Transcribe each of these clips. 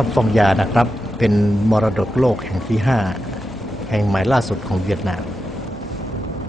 ถ้ำฟองยานะครับ เป็นมรดกโลกแห่งที่5แห่งใหม่ล่าสุดของเวียดนาม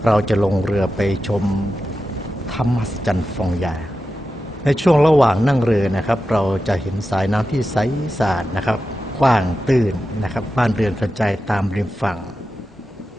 เราจะลงเรือไปชมถ้ำมหัศจรรย์ฟองยา ในช่วงระหว่างนั่งเรือนะครับ เราจะเห็นสายน้ำที่ใสสะอาดนะครับ กว้างตื้นนะครับ บ้านเรือนกระจายตามริมฝั่ง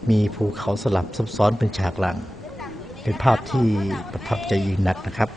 มีภูเขาสลับซับซ้อนเป็นฉากหลัง เป็นภาพที่ประทับใจยิ่งนักนะครับ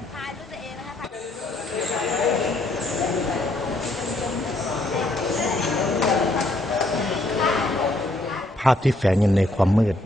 าพที่แฝงอยู่ในความมืด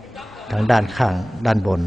ทั้งด้านข้างด้านบน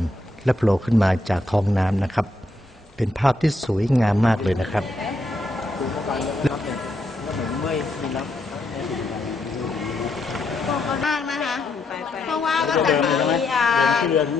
และโผล่ขึ้นมาจากท้องน้ำนะครับ เป็นภาพที่สวยงามมากเลยนะครับมากนะคะเพราะว่าก็จะมีอ่า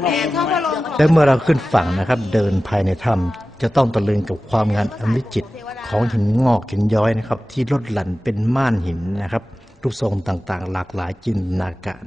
แผนเข้าพระลงของและเมื่อเราขึ้นฝั่งนะครับ เดินภายในถ้ำจะต้องตะลึงกับความงามอันวิจิตรของหินงอกหินย้อยนะครับ ที่ลดหลั่นเป็นม่านหินนะครับ รูปทรงต่างๆ หลากหลายจินตนาการ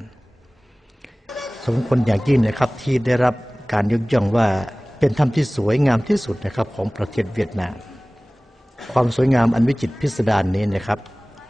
สมควรอย่างยิ่งนะครับที่ได้รับการยกย่องว่าเป็นถ้ำที่สวยงามที่สุดนะครับของประเทศเวียดนาม ความสวยงามอันวิจิตรพิสดารนี้นะครับ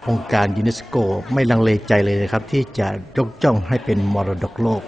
องค์การยูเนสโกไม่ลังเลใจเลยนะครับที่จะยกย่องให้เป็นมรดกโลก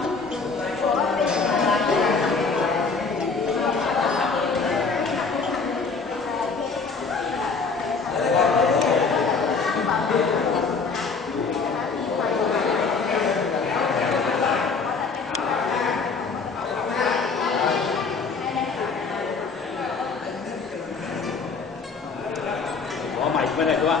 ขอใหม่ไม่ได้ด้วย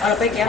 เอาไปแก้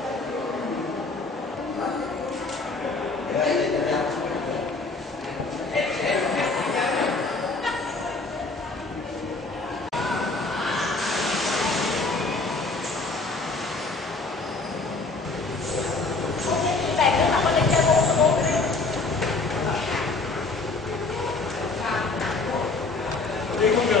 네, 내공격